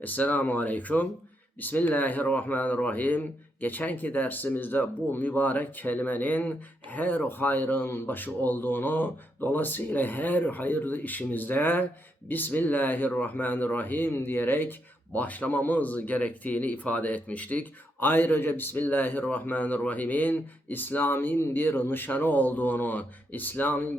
Esselamu Aleyküm. Bismillahirrahmanirrahim. Geçenki dersimizde bu mübarek kelimenin her hayrın başı olduğunu, dolayısıyla her hayırlı işimizde Bismillahirrahmanirrahim diyerek başlamamız gerektiğini ifade etmiştik. Ayrıca Bismillahirrahmanirrahim'in İslam'ın bir nişanı olduğunu, İslam'ın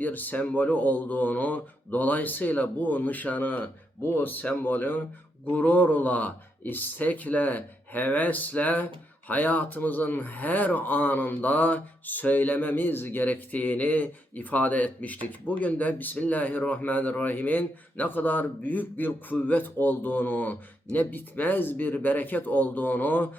bir sembolü olduğunu, dolayısıyla bu nişanı, bu sembolü gururla, istekle, hevesle hayatımızın her anında söylememiz gerektiğini ifade etmiştik. Bugün de Bismillahirrahmanirrahim'in ne kadar büyük bir kuvvet olduğunu, ne bitmez bir bereket olduğunu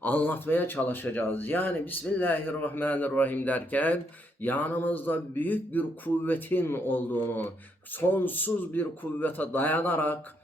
anlatmaya çalışacağız. Yani Bismillahirrahmanirrahim derken yanımızda büyük bir kuvvetin olduğunu, sonsuz bir kuvvete dayanarak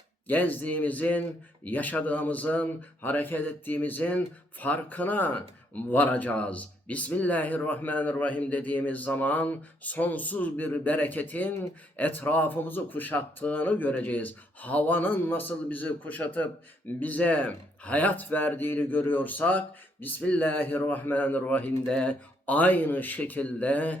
gezdiğimizin, yaşadığımızın, hareket ettiğimizin farkına varacağız. Bismillahirrahmanirrahim dediğimiz zaman sonsuz bir bereketin etrafımızı kuşattığını göreceğiz. Havanın nasıl bizi kuşatıp bize hayat verdiğini görüyorsak Bismillahirrahmanirrahim'de aynı şekilde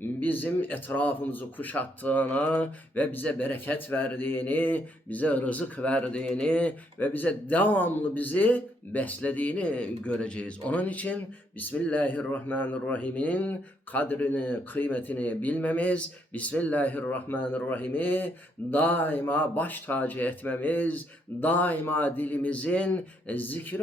bizim etrafımızı kuşattığını ve bize bereket verdiğini, bize rızık verdiğini ve bize devamlı bizi beslediğini göreceğiz. Onun için Bismillahirrahmanirrahim'in kadrini, kıymetini bilmemiz, Bismillahirrahmanirrahim'i daima baş tacı etmemiz, daima dilimizin zikri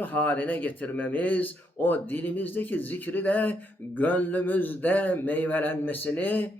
haline getirmemiz, o dilimizdeki zikri de gönlümüzde meyvelenmesini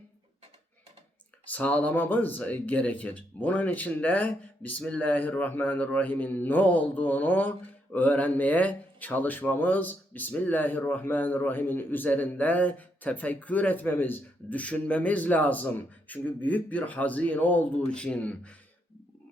sağlamamız gerekir. Bunun için de Bismillahirrahmanirrahim'in ne olduğunu öğrenmeye çalışmamız, Bismillahirrahmanirrahim'in üzerinde tefekkür etmemiz, düşünmemiz lazım. Çünkü büyük bir hazine olduğu için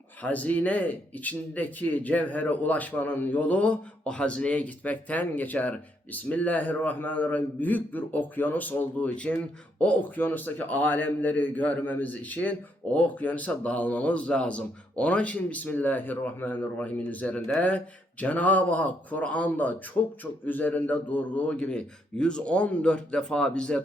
hazine içindeki cevhere ulaşmanın yolu o hazineye gitmekten geçer. Bismillahirrahmanirrahim büyük bir okyanus olduğu için o okyanustaki alemleri görmemiz için o okyanusa dalmamız lazım. Onun için Bismillahirrahmanirrahim'in üzerinde Cenab-ı Hak Kur'an'da çok çok üzerinde durduğu gibi 114 defa bize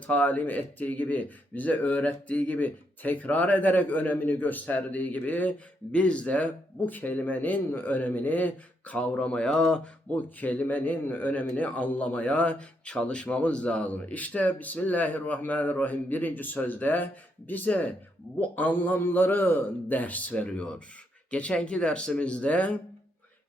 talim ettiği gibi, bize öğrettiği gibi, tekrar ederek önemini gösterdiği gibi biz de bu kelimenin önemini kavramaya, bu kelimenin önemini anlamaya çalışmamız lazım. İşte Bismillahirrahmanirrahim birinci sözde bize bu anlamları ders veriyor. Geçenki dersimizde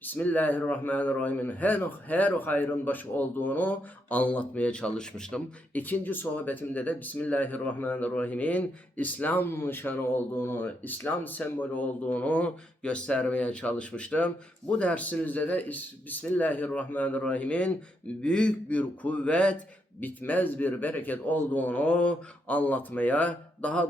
Bismillahirrahmanirrahim'in her, her hayrın başı olduğunu anlatmaya çalışmıştım. İkinci sohbetimde de Bismillahirrahmanirrahim'in İslam nişanı olduğunu, İslam sembolü olduğunu göstermeye çalışmıştım. Bu dersimizde de Bismillahirrahmanirrahim'in büyük bir kuvvet, bitmez bir bereket olduğunu anlatmaya, daha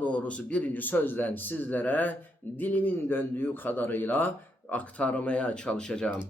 doğrusu birinci sözden sizlere dilimin döndüğü kadarıyla aktarmaya çalışacağım.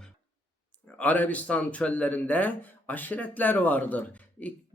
Arabistan çöllerinde aşiretler vardır.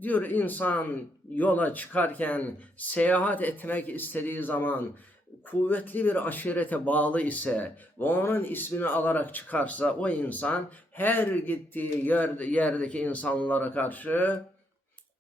Diyor insan yola çıkarken seyahat etmek istediği zaman kuvvetli bir aşirete bağlı ise ve onun ismini alarak çıkarsa o insan her gittiği yer, yerdeki insanlara karşı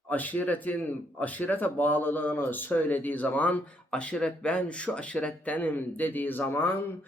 aşiretin aşirete bağlılığını söylediği zaman aşiret ben şu aşirettenim dediği zaman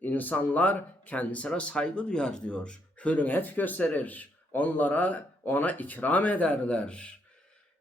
insanlar kendisine saygı duyar diyor. Hürmet gösterir. Onlara ona ikram ederler.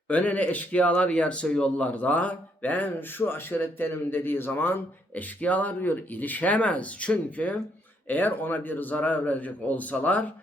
Önüne eşkıyalar yerse yollarda ben şu aşirettenim dediği zaman eşkıyalar diyor ilişemez. Çünkü eğer ona bir zarar verecek olsalar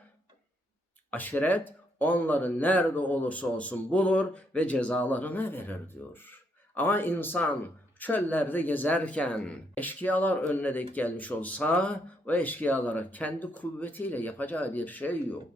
aşiret onları nerede olursa olsun bulur ve cezalarını verir diyor. Ama insan çöllerde gezerken eşkıyalar önüne denk gelmiş olsa o eşkıyalara kendi kuvvetiyle yapacağı bir şey yok.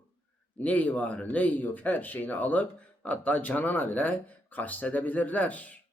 Neyi var neyi yok her şeyini alıp hatta canına bile kastedebilirler.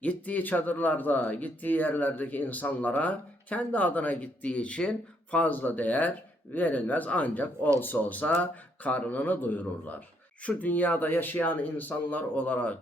Gittiği çadırlarda, gittiği yerlerdeki insanlara kendi adına gittiği için fazla değer verilmez ancak olsa olsa karnını doyururlar. Şu dünyada yaşayan insanlar olarak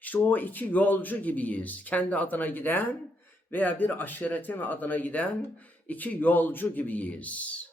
işte o iki yolcu gibiyiz. Kendi adına giden veya bir aşiretin adına giden iki yolcu gibiyiz.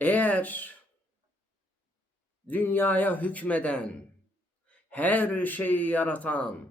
Eğer dünyaya hükmeden, her şeyi yaratan,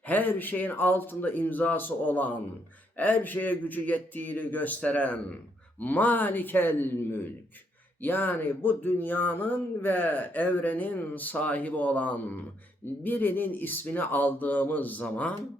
her şeyin altında imzası olan, her şeye gücü yettiğini gösteren Malikel Mülk yani bu dünyanın ve evrenin sahibi olan birinin ismini aldığımız zaman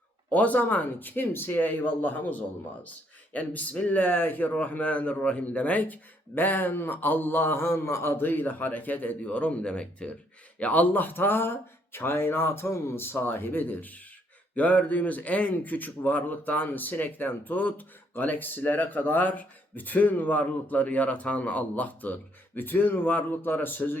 o zaman kimseye eyvallahımız olmaz. Yani Bismillahirrahmanirrahim demek ben Allah'ın adıyla hareket ediyorum demektir. Ya Allah da kainatın sahibidir. Gördüğümüz en küçük varlıktan, sinekten tut, galaksilere kadar bütün varlıkları yaratan Allah'tır. Bütün varlıklara sözü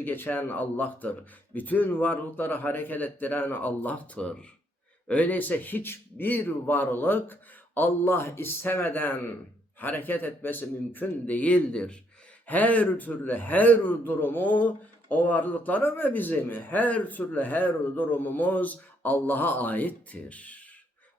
geçen Allah'tır. Bütün varlıkları hareket ettiren Allah'tır. Öyleyse hiçbir varlık Allah istemeden hareket etmesi mümkün değildir. Her türlü her durumu o varlıklara ve bizim her türlü her durumumuz Allah'a aittir.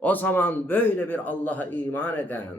O zaman böyle bir Allah'a iman eden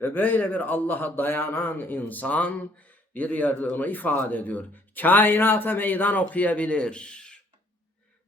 ve böyle bir Allah'a dayanan insan bir yerde onu ifade ediyor. Kainata meydan okuyabilir.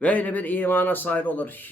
Böyle bir imana sahip olur.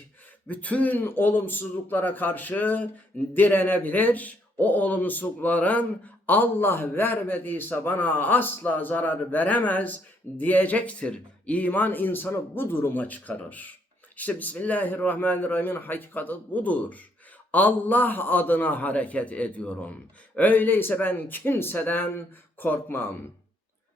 Bütün olumsuzluklara karşı direnebilir. O olumsuzlukların Allah vermediyse bana asla zarar veremez diyecektir. İman insanı bu duruma çıkarır. İşte Bismillahirrahmanirrahim'in hakikati budur. Allah adına hareket ediyorum. Öyleyse ben kimseden korkmam.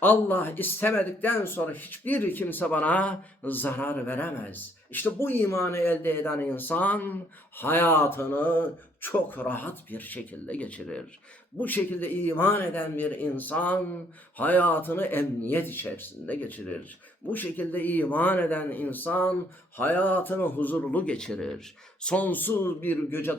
Allah istemedikten sonra hiçbir kimse bana zarar veremez. İşte bu imanı elde eden insan hayatını çok rahat bir şekilde geçirir. Bu şekilde iman eden bir insan hayatını emniyet içerisinde geçirir. Bu şekilde iman eden insan hayatını huzurlu geçirir. Sonsuz bir güce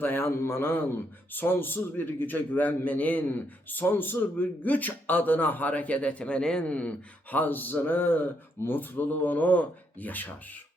dayanmanın, sonsuz bir güce güvenmenin, sonsuz bir güç adına hareket etmenin hazzını, mutluluğunu yaşar.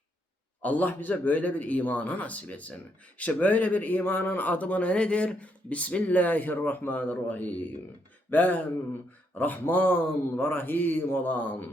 Allah bize böyle bir imanı nasip etsin. İşte böyle bir imanın adımı nedir? Bismillahirrahmanirrahim. Ben Rahman ve Rahim olan,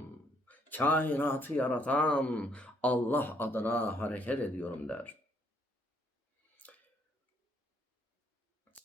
kainatı yaratan Allah adına hareket ediyorum der.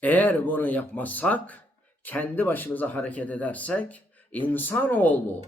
Eğer bunu yapmazsak, kendi başımıza hareket edersek, insanoğlu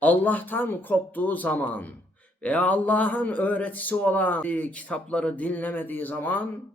Allah'tan koptuğu zaman, veya Allah'ın öğretisi olan kitapları dinlemediği zaman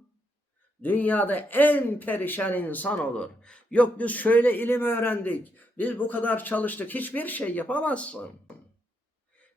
dünyada en perişan insan olur. Yok biz şöyle ilim öğrendik, biz bu kadar çalıştık, hiçbir şey yapamazsın.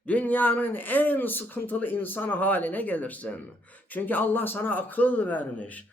Dünyanın en sıkıntılı insanı haline gelirsin. Çünkü Allah sana akıl vermiş.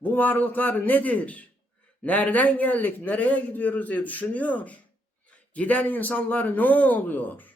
Bu varlıklar nedir? Nereden geldik, nereye gidiyoruz diye düşünüyor. Giden insanlar ne oluyor?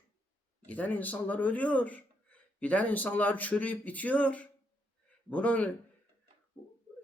Giden insanlar ölüyor. Giden insanlar çürüyüp bitiyor. Bunun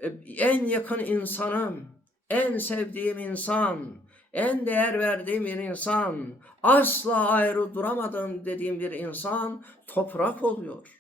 e, en yakın insanım, en sevdiğim insan, en değer verdiğim bir insan, asla ayrı duramadım dediğim bir insan toprak oluyor.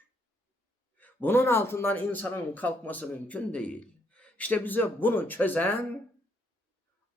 Bunun altından insanın kalkması mümkün değil. İşte bize bunu çözen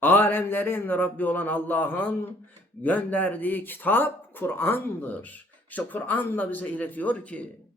alemlerin Rabbi olan Allah'ın gönderdiği kitap Kur'an'dır. İşte Kur'an da bize iletiyor ki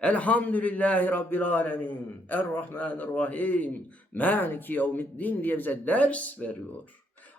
Elhamdülillahi Rabbil Alemin Errahmanirrahim Maliki Yevmiddin diye bize ders veriyor.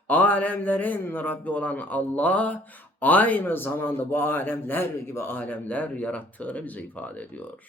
Alemlerin Rabbi olan Allah aynı zamanda bu alemler gibi alemler yarattığını bize ifade ediyor.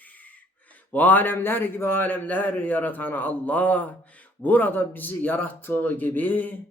Bu alemler gibi alemler yaratan Allah burada bizi yarattığı gibi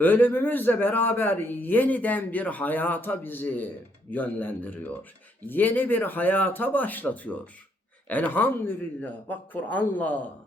ölümümüzle beraber yeniden bir hayata bizi yönlendiriyor. Yeni bir hayata başlatıyor. Elhamdülillah. Bak Kur'an'la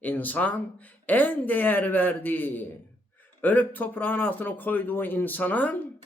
insan en değer verdiği, ölüp toprağın altına koyduğu insanın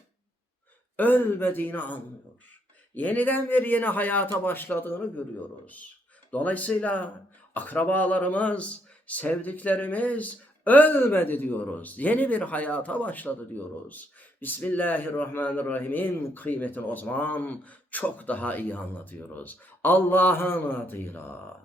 ölmediğini anlıyor. Yeniden bir yeni hayata başladığını görüyoruz. Dolayısıyla akrabalarımız, sevdiklerimiz ölmedi diyoruz. Yeni bir hayata başladı diyoruz. Bismillahirrahmanirrahim'in kıymetini o zaman çok daha iyi anlatıyoruz. Allah'ın adıyla,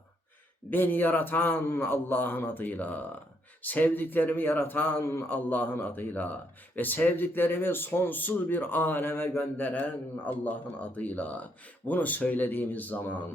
beni yaratan Allah'ın adıyla, Sevdiklerimi yaratan Allah'ın adıyla ve sevdiklerimi sonsuz bir aleme gönderen Allah'ın adıyla bunu söylediğimiz zaman,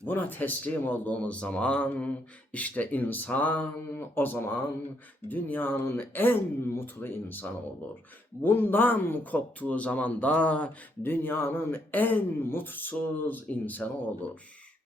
buna teslim olduğumuz zaman işte insan o zaman dünyanın en mutlu insanı olur. Bundan koptuğu zaman da dünyanın en mutsuz insanı olur.